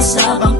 sabang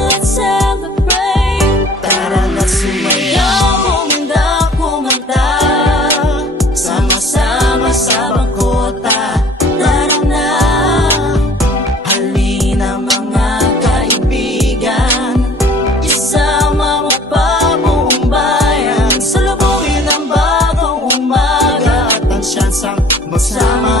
sama.